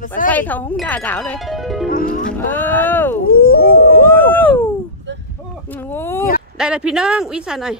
ปลาไส้ทองหงยาดาวเลยเออโอ้ได้เลยพี่น้องวิสาหน่อย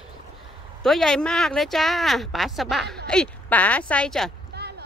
ตัวใหญ่มากเลยจ้าปลาสบะเอ้ยปลาไส้จ้ะ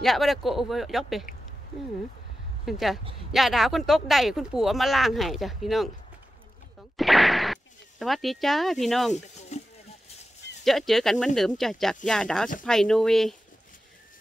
อย่าไปโกะยกไปอือหือจ้ะยาดาวคุณตกได้คุณปู่เอามาล้างให้จ้ะพี่น้อง สวัสดีจ้าพี่น้อง เจอเจอกันเหมือนเดิมจ้ะจากยาดาวสะไพโนเวย์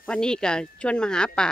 วันนี้ก็ชวนมาหาป่า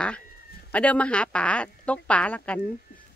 มาเดิมมาหาป่าตกป่าละกัน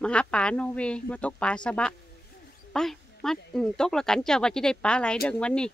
มาหาป่าโนเวมาตกป่าสะบะ ไปมาตกละกันเจ้ะว่าจะได้ปลาไหลเดิงวันนี้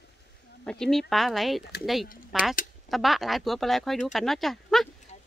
ว่าจะมีปลาไหลได้ปลาสะบะหลายตัวปลาไหลค่อยดูกันเนาะจ้ะมา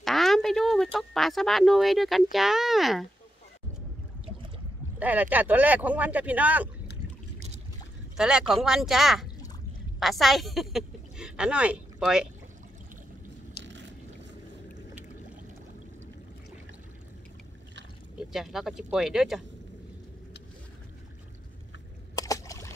ตามไปดูมาตกป่าสะบะโนเวด้วยกันจ้า ได้ละจ้าตัวแรกของวันจ้ะพี่น้อง ตัวแรกของวันจ้าปลาไส้อันหน่อยปล่อย เดี๋ยวจ้ะแล้วก็จะปล่อยเด้อจ้ะ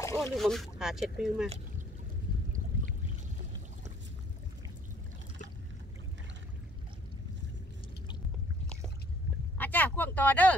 โอ้ลืมมหาเช็ดมือมาอาจ้าควมต่อเด้อ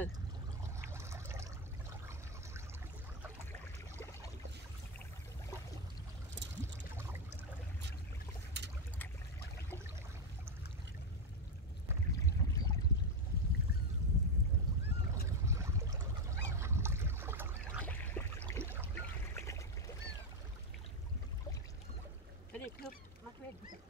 ไม่ได้คืบมักเล่น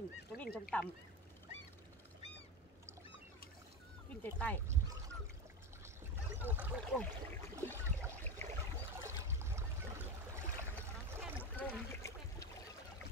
วิ่งจะวิ่งต่ำต่ำวิ่งใต้ใต้โอ้โอ้โอ้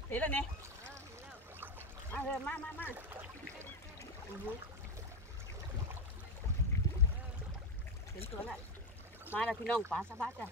เห็นแล้วเนี่ยมาเลยมามามาเห็นตัวแล้วมาแล้วพี่น้องป๋าสบายจ้ะ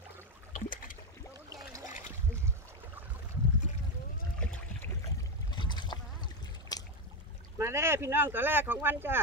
มาเด้อพี่น้องตัวแรกของวันจ้า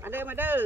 มาเด้อมาเด้อ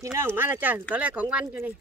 พี่น้องมาแล้วจ้าตัวแรกของวันจ้ะนี่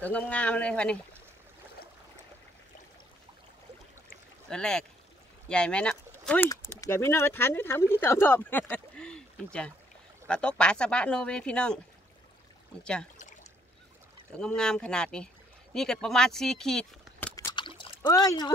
จ้ะตัวงามๆเลยวันนี้ตัวแรก ใหญ่ไหมนะอุ้ยใหญ่ไม่น่าไปทานไม่ทานไม่ที่ตอบตอบนี่จ้ะปลาตกปลาสะบะโนเวพี่น้องนี่จ้ะตัวงามๆขนาดนี้ นี่ก็ประมาณสี่ขีดเอ้ยเนาะ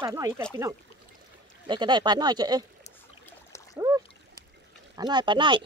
ปลาหน่อยกันพี่น้องได้ก็ได้ปลาหน่อยจ้ะเอ้ยอู้ ปลาหน่อยปลาหน่อย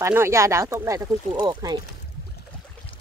ปลาหน่อยยาดาวตกได้แต่คุณปู่โอกให้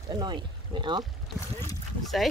ปลาหน่อยไม่เอาใส่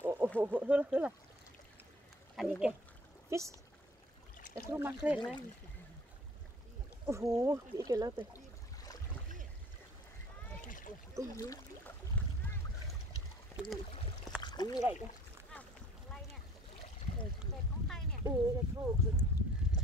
โอ้โหเฮ้ยเฮ้ยอันนี้แกฟิสจะรู้มากเลยนะโอ้โหอีกเกลือไปอือหืออันนี้อะไรจ้ะอะไรเนี่ยเด็กของใครเนี่ยเออจะโท ษ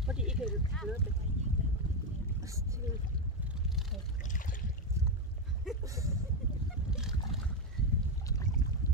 พอดีอีกเลยเลิศไป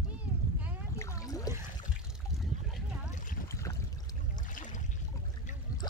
นี่แกพี่น้อง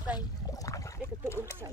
ใส่เด็กกระตุกใส่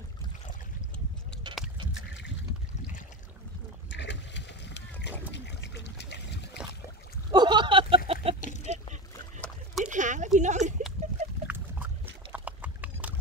พี่น้อง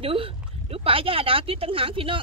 ดู ดูปลาย่าดาวติดตั้งหางพี่น้อง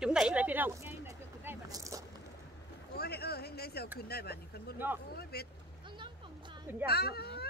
จุ๋มไหนอะไรพี่น้องโอ้ยเออให้ได้เสียวขึ้นได้บ้านี้คันบนเนาะโอ้ยเบ็ดขึ้นป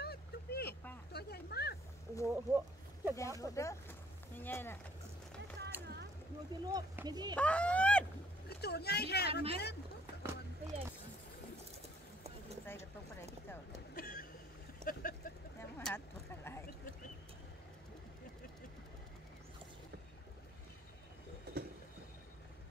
พี่ ตัวใหญ่มากโอ้โหโอ้โหจะยาวกว่าเด้อยังไงน่ะอยู่ที่ลูกนี่ที่คือตัวใหญ่แท้มันเด้ใส่กระตุกไปไหนที่เจ้ายังมาหัดตัวอะไร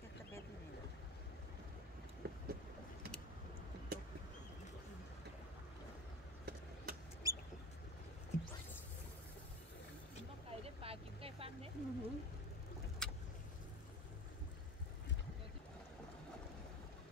จะตะเบ็ดนี่เหรอ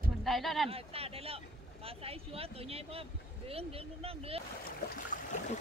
คนใดแล้วนั่น ตาได้แล้วปลาใส่ชัวตัวใหญ่พร้อม ดึงดึงลูกน้องดึง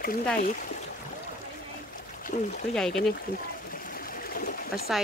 จุ๋มได้อีกอืมตัวใหญ่กันนี่ปลาไส้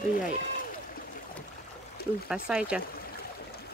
ตัวใหญ่อืมปลาไส้จ้ะ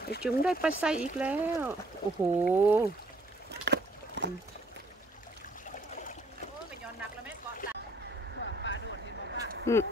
ยายจุ๋มได้ปลาไส้อีกแล้ว โอ้โหอืม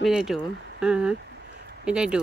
ไม่ได้ดูอ่าฮะไม่ได้ดู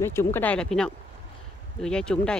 ยายจุ๋มก็ได้แหละพี่น้องดูยายจุ๋มได้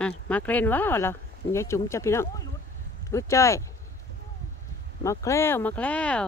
อะมาเคลนว้าวเหรอยายจุ๋มจ้ะพี่น้องรู้จ้อยมาแคล้วมาแคล้ว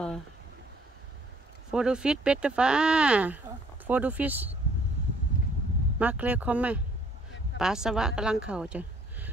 โฟดูฟิตเป็ดฟ้าโฟดูฟิสมาแคลคอมไหมปลาสวะกำลังเข่าจ้ะ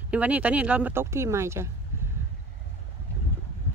นี่วันนี้ตอนนี้เรามาตกที่ใหม่จ้ะ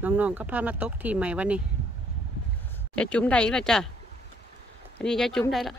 น้องๆก็พามาตกที่ใหม่วันนี้ยายจุ๋มได้แล้วจ้ะอันนี้ยายจุ๋มได้แล้ว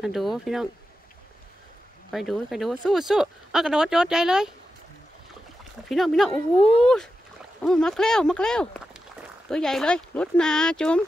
อะดูพี่น้องคอยดูคอยดูสู้สู้เอากระโดดโดดใจเลย พี่น้องพี่น้องโอ้โหโอ้มาแล้วมาแล้วตัวใหญ่เลยรุดนาจุ๋ม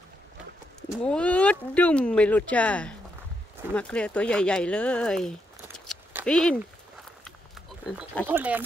วุดดุมไม่หลุดจ้ามาแล้วตัวใหญ่ๆเลยปีนโอ้เลน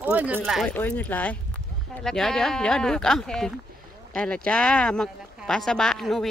โอ้ยเงินไหลโอ้ยโอ้ยเงินไหลเดี๋ยวเดี๋ยวเดี๋ยวดูก่อนได้และจ้ามาปลาสบะโนเว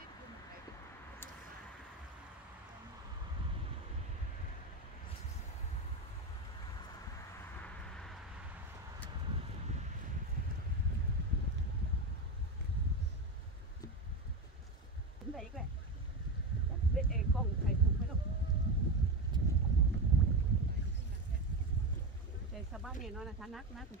này nó là thán nát nát này.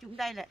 chúng đây lại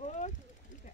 Ôi, cái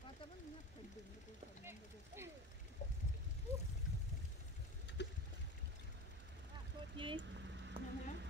ด้แหละใส่ใส่รู้เนี่ย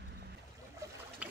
โอ้ยโทษที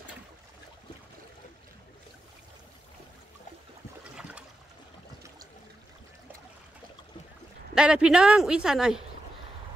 นะฮะได้เลยพี่น้องวิสาหน่อย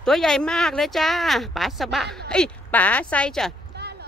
ตัวใหญ่มากเลยจ้าป๋าสบะเอ้ยป๋าไซจ้ะ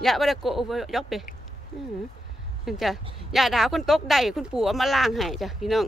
อย่าไปโกะยกไปอื้อหือนั่นจ้ะอย่าดาวคุณตกได้คุณปู่เอามาล่างให้จ้ะพี่น้อง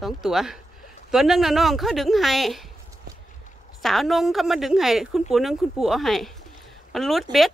สองตัวตัวหนึงน่ะน้องเขาดึงให้สาวนงเขามาดึงให้คุณปู่หนึงคุณปู่เอาให้ มันรุดเบ็ด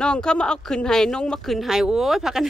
น้องเขามาเอาขึ้นไห้นงมาขึ้นไห้โอ้ยพากัน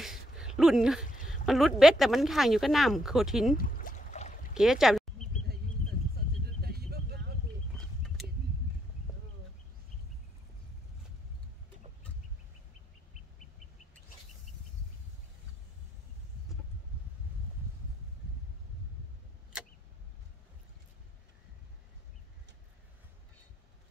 รุ่น มันรุดเบ็ดแต่มันข้างอยู่ก็น้ำโขดหินเก๋จับ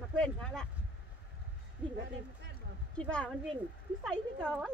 มาเพื่อนหาละวิ่งแบบนี้คิดว่า มันวิ่งพี่ใส่พี่ก่อน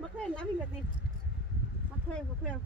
มาเพื่อนนะวิ่งแบบนี้มาเพื่อนมาเพื่อน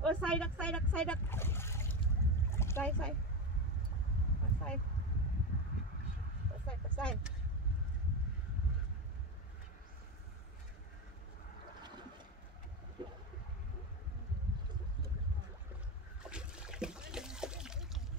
เออใส่ดักใส่ดักใส่ดักใส่ใส่ใส่ใส่ใส่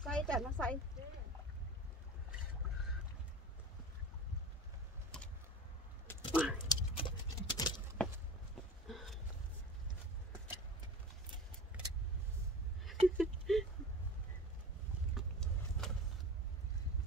ใส่จัดมาใส่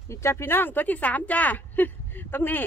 นี่จ้าพี่น้องตัวที่สามจ้าตรงนี้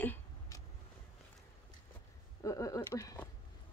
เออเออเออ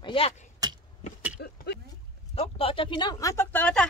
ไปแยกตกต่อจ้าพี่น้องมาตกต่อจ้ะ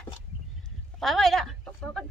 ไปไว้ละตกต่อกัน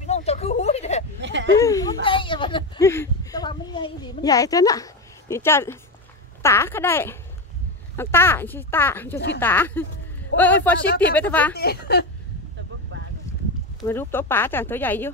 พี่น้องจะคือหุ้ยเด้มันใหญ่อะมันแต่ว่ามันใหญ่ดีมันใหญ่ตัวน่ะนี่จะตาก็ได้ทางตาชื่อตาจะชื่อตาเอ้ยเอ้ยฟอชิกทีไปเถอะปะแต่บ่ปลามาดูตัวปลาจ้ะตัวใหญ่อยู่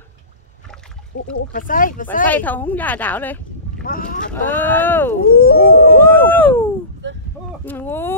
โอ้โหปลาไส้ปลาไส้ใส่ทองยาดาวเลยเออ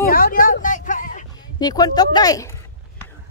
เดี๋ยวเดี๋ยวนี่คนตกได้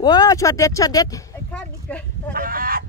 ว้าช็อตเด็ดช็อตเด็ด ไอ้ข้านนี่เกิด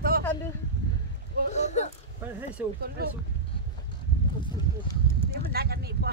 โตทันดึง ไปให้สูงให้สูงนี่มันนักกันนี่พอ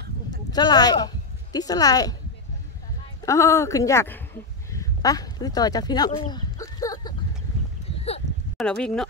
สลายติดสลายอ๋อขึ้นยากไปดูต่อจากพี่น้องเราวิ่งเนาะ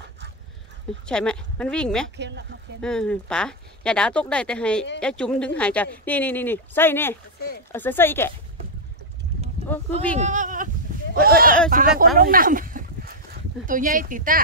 ใช่ไหมมันวิ่งไหมเพียงละมาเพียงเออป๋าอย่าดาวตกได้แต่ให้ยายจุ๋มดึงหายใจนี่นี่นี่นี่ใส่เนี่ยเซ่เอาใส่ใส่อีกแกะโอ้คือวิ่งโอ้ยโอ้ยโอ้ยสิแรงคนตาลงน้ำตัวใหญ่ติดตา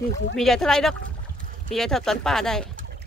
นี่มีใหญ่เท่าไรดอก มีใหญ่เท่าตอนป้าได้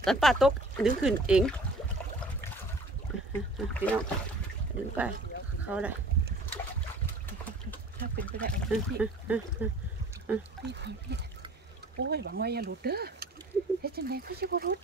ตอนป้าตกดึงขึ้นเองพี่น้องดึงไปเขาได้ถ้าเป็นไปได้พี่พีทโอ้ยบางว่าอย่าหลุดเด้อเฮ็ดจังได๋ก็สิบ่หลุด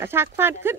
กระชากฟาดขึ้น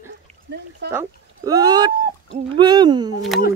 หนึ่งสองงอืด บึ้ม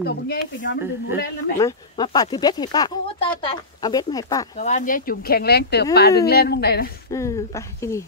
ตัวใหญ่ไปย้อนมันดูหมูแลนแล้วแม่มามาป้าถือเบ็ดให้ป้าโอ้ตายตายเอาเบ็ดมาให้ป้ากะว่ายายจุ่มแข็งแรงเติบปลาดึงแล่นมองใดนะอืมไปที่นี่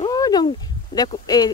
โอ้ยน้องเดี๋ยวกูเออ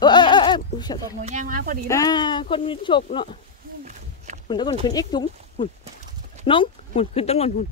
เออเออเออเอออุ๊ยเสียตกหนูย่างมาพอดีอ่านะคนมีโชคเนาะหุ่นตะกอนขึ้นเอ็กจุ้มหุ่นน้องหุ่นขึ้นตะกอนหุ่น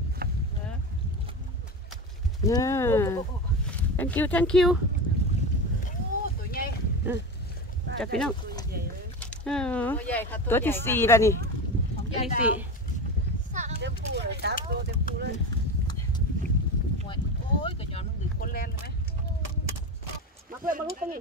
น่า thank you thank you โอ้ตัวใหญ่จับพี่น้อง ตัวใหญ่ค่ะตัวที่สี่แล้วนี่ตัวที่สี่เต็มปูเลยสามตัวเต็มปูเลยโอ้ยโอ้ยกะยอนมันดึงคนแล่นเลยไหมมาเพื่อมาลุกตรงนี้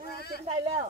อ่ากินได้แล้ว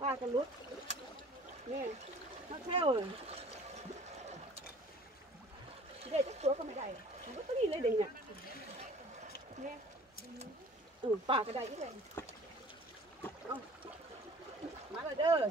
ป้ากันลุกนี่มาแค่วเลยเด็กจะตัวก็ไม่ได้มันก็นี่เลยเด็กเนี่ยนี่ยเออป้าก็ได้ที่ไหน เอามาเลยเด้ออ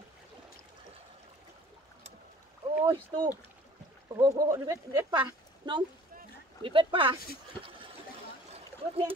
โอ้ยตูโอ้โหโอ้โหดูเป็ดเป็ดป่าน้องมีเป็ดป่าเป็ดเนี่ย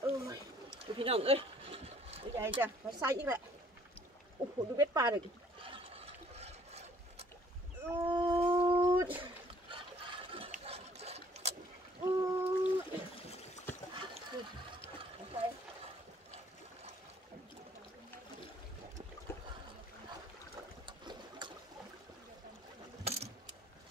โอ้ยดูพี่น้องเอ้ยตัวใหญ่จ้ะมาใส่อีกแหละโอ้โหดูเป็ดป่าเลยอู้ดอู้ดใส่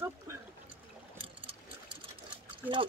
ปุ๊บ พี่น้อง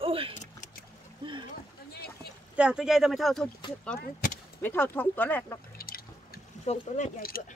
โอ้ยจ้ะตัวใหญ่แต่ไม่เท่าท้องไม่เท่าท้องตัวแรกหรอกท้องตัวแรกใหญ่เกิน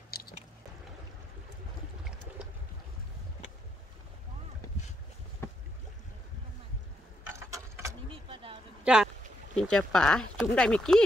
จ้ะนี่จะป๋าจุ่มได้เมื่อกี้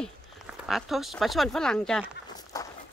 ปลาทอสปลาช่อนฝรั่งจ้ะ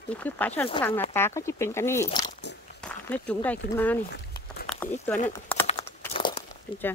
นี่คือปลาช่อนฝรั่งหน้าตาก็จะเป็นกันนี่แล้วจุ่มได้ขึ้นมานี่อีกตัวหนึง มันจะ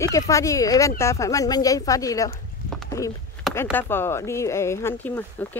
อีกแกฟ้าดีไอ้แว่นตาฟ้ามันมันใหญ่ฟ้าดีแล้วนี่แว่นตาปอดีไอ้หันที่มาโอเค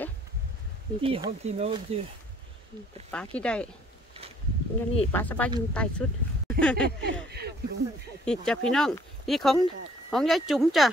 Die houdt hij nou op die. แต่ปลาที่ได้นี่นี่ปลาสบายอยู่ใต้สุดนี่จ้ะพี่น้องนี่ของของยายจุ๋มจ้ะ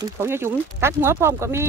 นี่ของยายจุ๋มตัดหัวพร้อมก็มี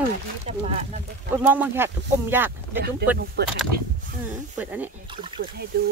อืมเปิดมองบางอย่างกลมยากยายจุ๋มเปิดเปิดอืมเปิดอันนี้จุ่มเปิดให้ดู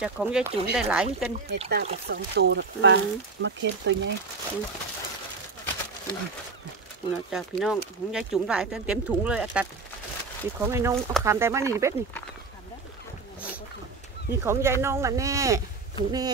จากของยายจุ๋มได้หลายกันเห็ดตาไปสองตัวน่ะปลาอืมมาเค็มตัวใหญ่นี่นะจ้ะพี่น้องของยายจุ๋มหลายเต็มเต็มถุงเลยอะตัดนี่ของไอ้นงเอาขามได้มานี่เบ็ดนี่นี่ของยายนงอะแน่ถุงนี่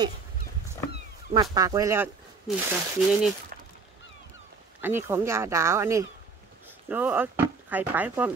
มัดปากไว้แล้วนี่จ้ะนี่เลยนี่ อันนี้ของยาดาวอันนี้แล้วเอาไข่ไปพร้อม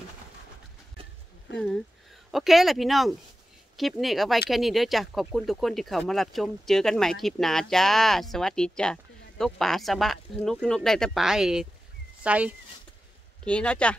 โอเคแหละพี่น้อง คลิปนี้ก็ไว้แค่นี้เด้อจ้ะ ขอบคุณทุกคนที่เข้ามารับชม เจอกันใหม่คลิปหน้าจ้า สวัสดีจ้าตกป่าสะบะนุกนุกได้แต่ปลาให้ใส่โอเคเนาะจ้ะ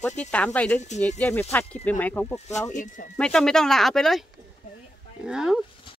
กดติดตามไปเด้อที่ได้ไม่พลาดคลิปใหม่ๆของพวกเราอีก ไม่ต้องไม่ต้องลาเอาไปเลย เอา